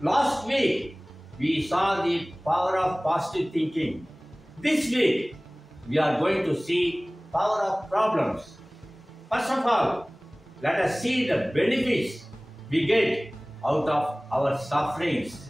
Last week, we saw the power of positive thinking. This week, we are going to see power of problems. First of all, let us see the benefits we get out of our sufferings.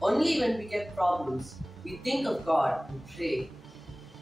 Only when we get problems, we think of God and pray.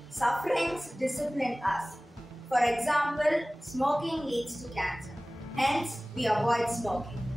Sufferings discipline us. For example, smoking leads to cancer. Hence, we avoid smoking.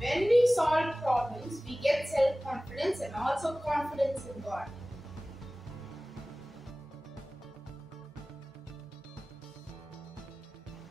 When we solve problems, we get self confidence and also confidence in God.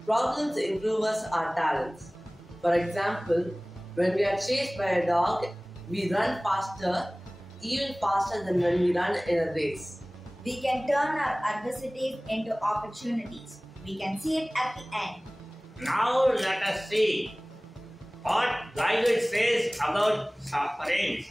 Problems improve us our talents. For example, when we are chased by a dog, we run faster, even faster than when we run in a race. We can turn our adversities into opportunities. We can see it at the end. Now let us see what Bible says about sufferings.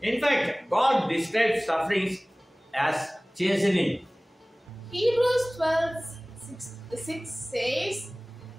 In fact, God describes sufferings as chastening. Hebrews 12 6, 6 says,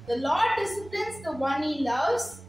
The Lord disciplines the one he loves,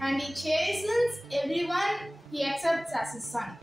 and he chastens everyone he accepts as his son.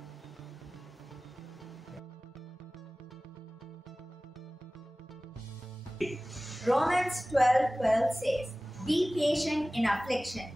Romans 12 12 says, Be patient in affliction.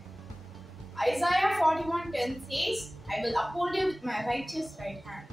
Isaiah 41:10 says, I will uphold you with my righteous right hand.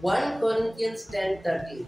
1 Corinthians 10:30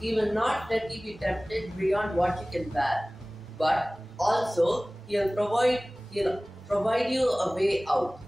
He will not let you be tempted beyond what you can bear, but also he'll provide he'll provide you a way out.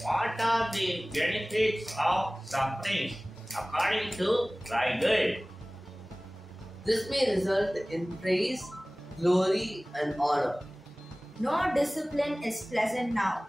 What are the benefits of suffering according to Bible? This may result in praise, glory, and honor. No discipline is pleasant now,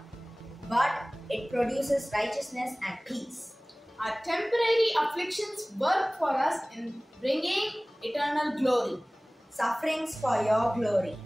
but it produces righteousness and peace. Our temporary afflictions work for us in bringing eternal glory. Sufferings for your glory.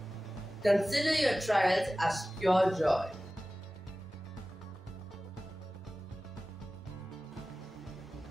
Consider your trials as pure joy.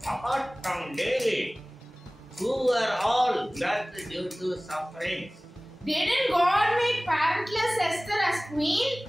Apart from David, who were all blessed due to sufferings. Didn't God make parentless Esther as queen?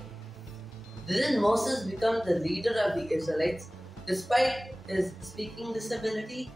Didn't Moses become the leader of the Israelites despite his speaking disability?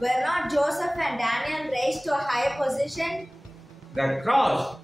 Were not Joseph and Daniel raised to a higher position? The cross,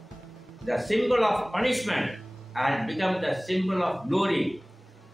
the symbol of punishment, had become the symbol of glory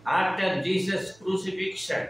after Jesus' crucifixion.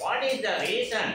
What is the reason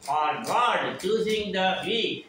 for God choosing the weak?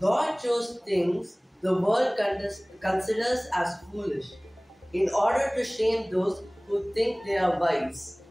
God chose things the world considers as foolish in order to shame those who think they are wise.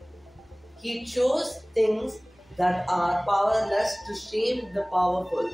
He chose things that are powerless to shame the powerful.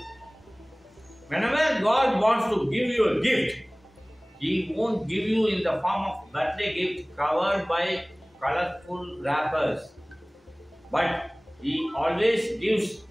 Whenever God wants to give you a gift, He won't give you in the form of birthday gift covered by colorful wrappers. But He always gives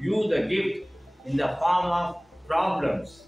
you the gift in the form of problems.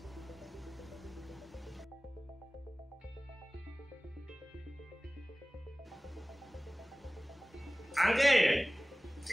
Again,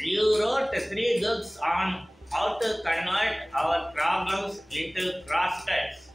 you wrote three books on how to convert our problems into prospects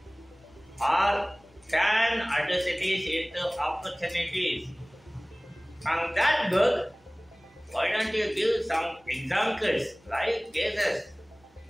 or turn adversities into opportunities. From that book, why don't you give some examples, like cases,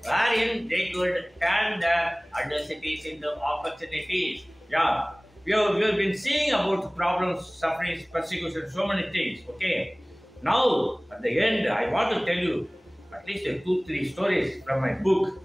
wherein they could turn the adversities into opportunities? Yeah, we have, we have been seeing about problems, sufferings, persecution, so many things. Okay, now at the end, I want to tell you at least a two, three stories from my book.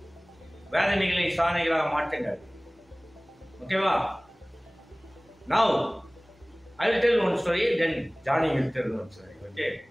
வேதனைகளை சாதனைகளாக மாற்றுங்கள் ஓகேவா now, I will tell one story, then Johnny will tell one story. Okay.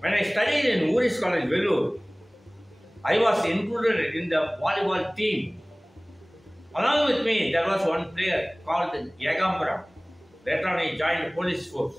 When I studied in Voorhees College, Vellore, I was included in the volleyball team. Along with me, there was one player called Yagambara. Later on, he joined the police force.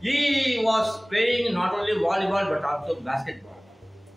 He was playing not only volleyball but also basketball.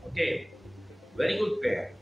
Okay, very good player.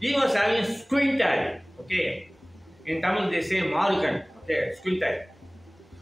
He was having a squint eye. Okay, in Tamil they say Marukan. Okay, squint eye.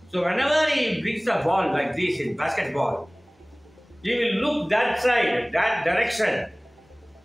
So whenever he brings the ball like this in basketball, he will look that side, that direction.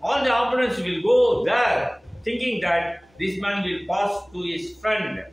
All the opponents will go there, thinking that this man will pass to his friend.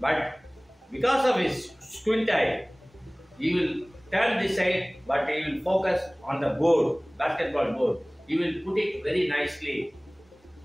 But because of his squint eye, he will turn this side, but he will focus on the board, basketball board. He will put it very nicely.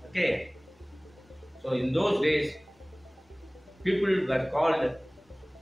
Okay. So in those days, people were called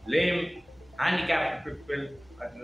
lame, handicapped people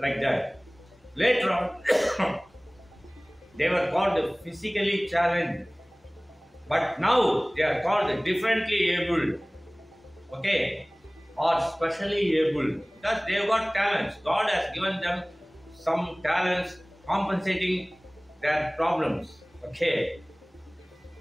like that. Later on, they were called physically challenged. But now they are called differently able. Okay? Or specially able. Because they got talents. God has given them some talents compensating their problems. Okay?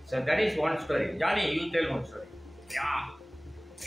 So that is one story. Johnny, you tell one story. Yeah.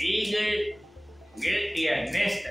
Eagle built a nest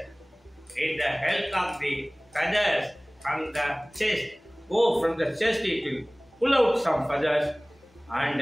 with the help of the feathers from the chest. Oh, from the chest it will pull out some feathers and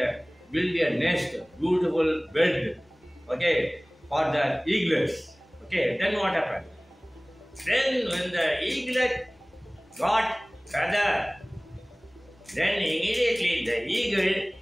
build a nest, beautiful bed, okay, for the eaglets. Okay, then what happened? Then when the eaglet got feather, then immediately the eagle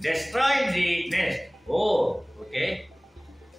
destroyed the nest. Oh, okay.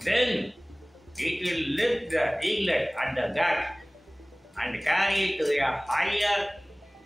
Then it will lift the eaglet at the and carry it to a higher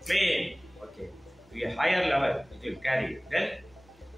plane. Okay, to a higher level it will carry. Then,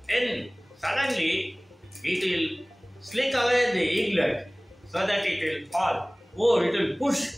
then suddenly it will slick away the eaglet so that it will fall. Oh, it will push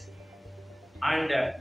and uh,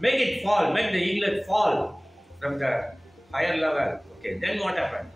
make it fall, make the eaglet fall from the higher level. Okay, then what happened?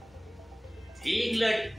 Eaglet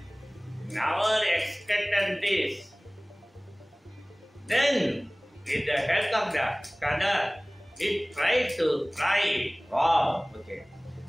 never expected this. Then, with the help of the feather, it tried to fly. Wow, okay.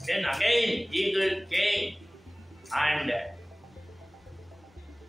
Then again, eagle came and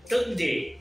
took the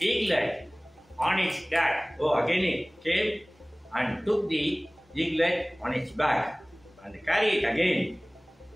eaglet on its back. Oh, again it came and took the eaglet on its back and carried it again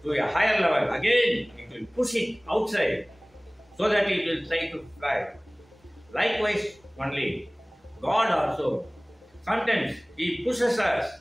to a higher level. Again, will push it outside so that it will try to fly. Likewise, only God also sometimes He pushes us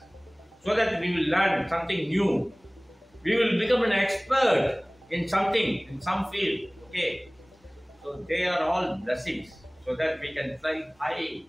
so that we will learn something new. We will become an expert in something, in some field. Okay. So they are all blessings so that we can fly high,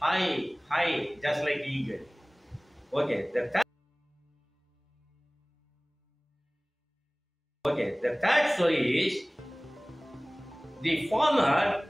high, high, just like eagle. Okay. The Okay, the third story is the farmer,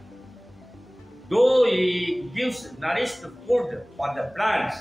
though he gives nourished food for the plants,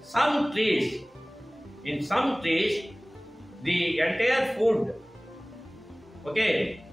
some trees, in some trees, the entire food, okay,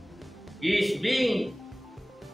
is being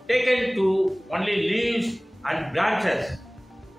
taken to only leaves and branches,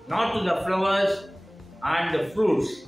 not to the flowers and the fruits,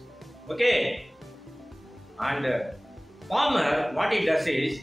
okay. And uh, farmer, what he does is,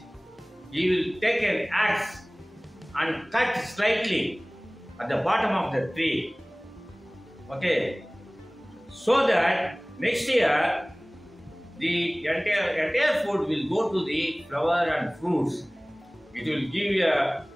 he will take an axe and cut slightly at the bottom of the tree. Okay. So that next year the entire, entire food will go to the flower and fruits. It will give you a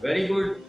very good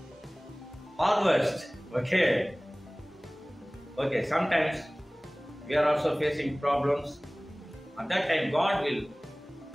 harvest. Okay. Okay, sometimes we are also facing problems. At that time, God will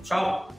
chop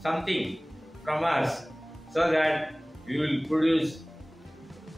something from us so that we will produce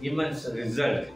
immense result.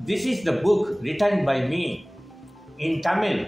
This is the book written by me in Tamil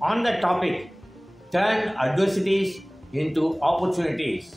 on the topic Turn Adversities into Opportunities.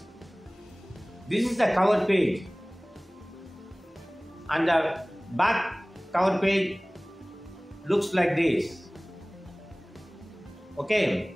This is the cover page and the back cover page looks like this. Okay.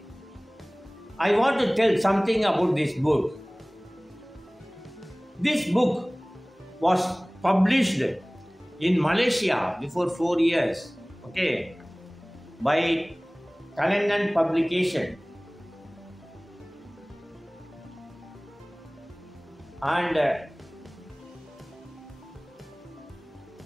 I want to tell something about this book. This book was published in Malaysia before four years. Okay. By Kalendan Publication. And uh,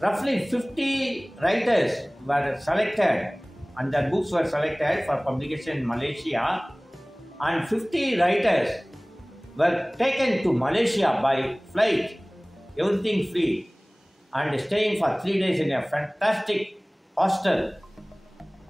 roughly 50 writers were selected and their books were selected for publication in Malaysia and 50 writers were taken to Malaysia by flight, everything free, and staying for three days in a fantastic hostel.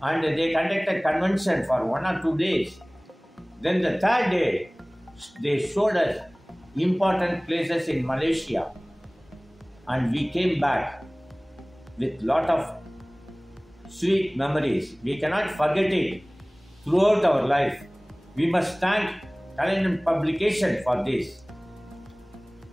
And they conducted convention for one or two days. Then the third day, they showed us important places in Malaysia, and we came back with lot of sweet memories. We cannot forget it throughout our life. We must thank Kalayan Publication for this.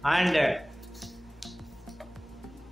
And uh,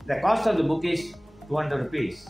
the cost of the book is 200 rupees.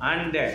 And uh,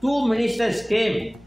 two ministers came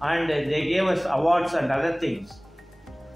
and uh, they gave us awards and other things.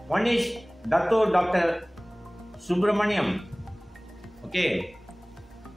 One is Dato Dr. Subramaniam. Okay.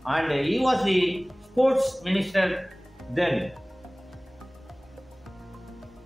And he was the sports minister then.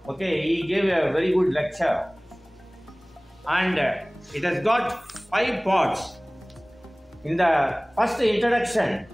Okay, he gave a very good lecture. And it has got five parts. In the first introduction,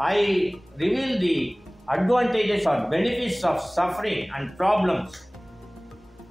I reveal the advantages or benefits of suffering and problems,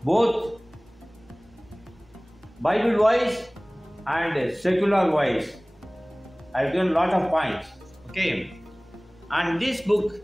both Bible wise and secular wise. I've given a lot of points. Okay. And this book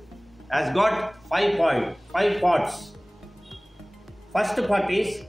has got five point, five parts. First part is,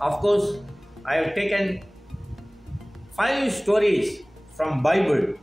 of course, I have taken five stories from Bible.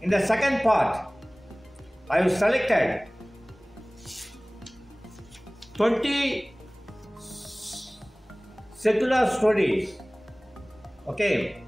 In the second part, I have selected 20 secular stories. Okay.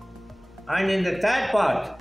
And in the third part,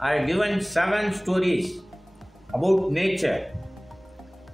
I have given seven stories about nature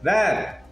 where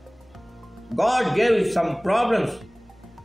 God gave some problems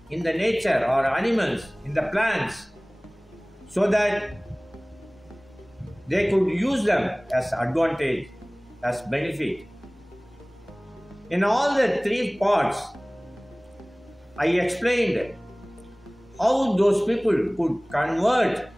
in the nature or animals, in the plants, so that they could use them as advantage, as benefit. In all the three parts, I explained how those people could convert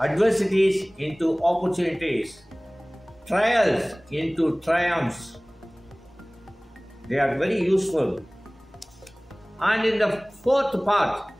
adversities into opportunities, trials into triumphs. They are very useful. And in the fourth part,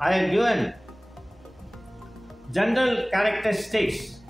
I have given general characteristics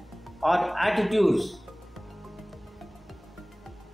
or attitudes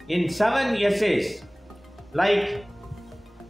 in seven essays like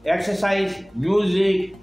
exercise, music,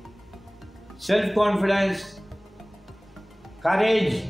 self confidence, courage,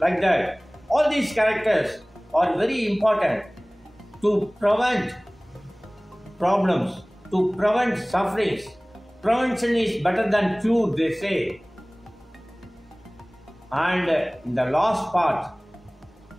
like that. All these characters are very important to prevent problems, to prevent sufferings. Prevention is better than cure, they say. And in the last part,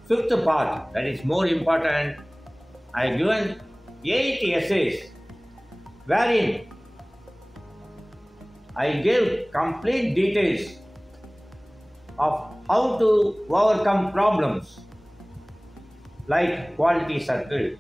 fifth part, that is more important, I have given eight essays wherein I give complete details of how to overcome problems like quality circle.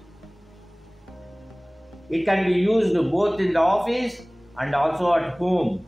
It can be used both in the office and also at home.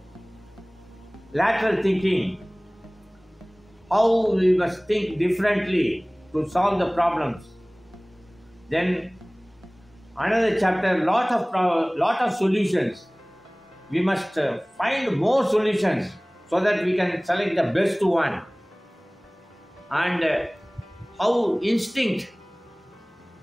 Lateral thinking, how we must think differently to solve the problems. Then another chapter, lot of lot of solutions. We must uh, find more solutions so that we can select the best one. And uh, how instinct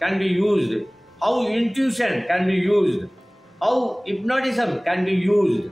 can be used, how intuition can be used, how hypnotism can be used,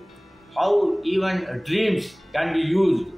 how even dreams can be used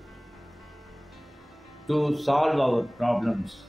to solve our problems.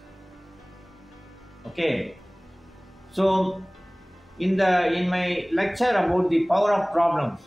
Okay. So in the in my lecture about the power of problems,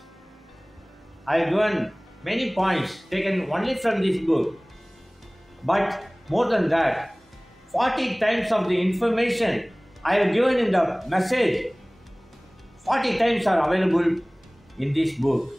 I have given many points taken only from this book. But more than that, 40 times of the information I have given in the message, 40 times are available in this book.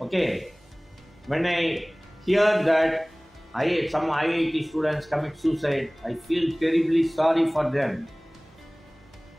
Okay. When I hear that I, some IIT students commit suicide, I feel terribly sorry for them.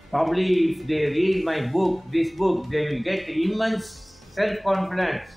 Probably if they read my book, this book, they will get immense self-confidence.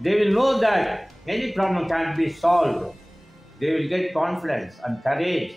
They will know that any problem can be solved. They will get confidence and courage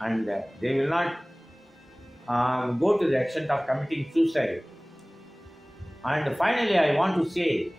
and uh, they will not um, go to the extent of committing suicide. And finally, I want to say,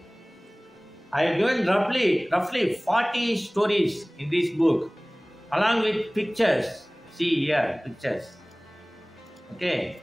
I have given roughly roughly 40 stories in this book, along with pictures. See here, pictures. Okay,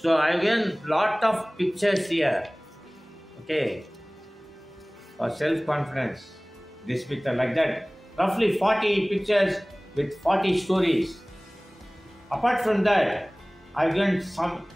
so given lot of pictures here. Okay, for self confidence. This picture like that. Roughly 40 pictures with 40 stories. Apart from that, I've given some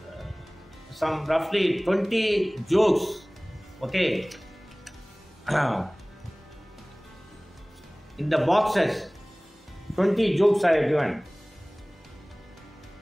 some roughly 20 jokes. Okay. In the boxes, 20 jokes I have given.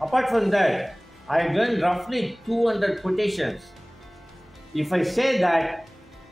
Apart from that, I have given roughly 200 quotations. If I say that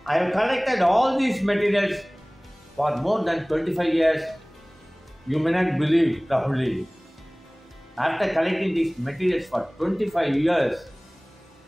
I have collected all these materials for more than 25 years, you may not believe Rahuli. After collecting these materials for 25 years,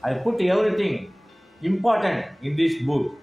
I put everything important in this book.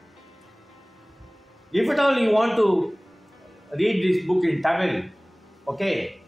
If at all you want to read this book in Tamil, okay,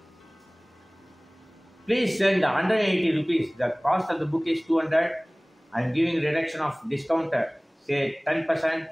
please send 180 rupees. The cost of the book is 200. I am giving reduction of discount, uh, say 10%,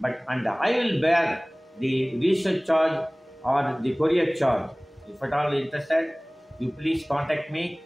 but and I will bear the research charge or the courier charge. If at all interested, you please contact me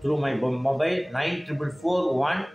through my mobile 9441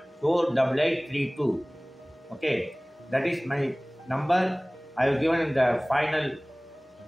Okay, that is my number. I have given the final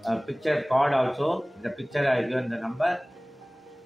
uh, picture card also. The picture I have given the number.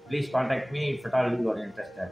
Please contact me if at all you are interested.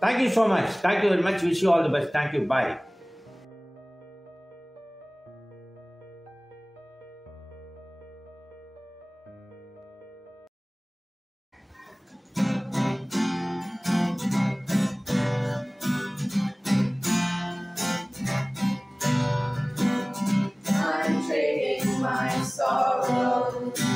Thank you so much. Thank you very much. Wish you all the best. Thank you. Bye.